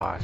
gosh.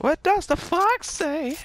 What does the fox say?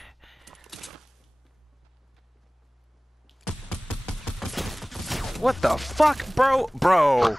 What the fuck, bro? Bro,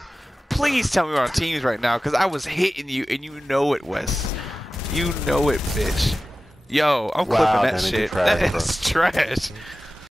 please tell me we're on teams right now, because I was hitting you, and you know it, Wes. You know it, bitch. Yo, I'm Wow, clipping that shit. trash, that bro. is trash.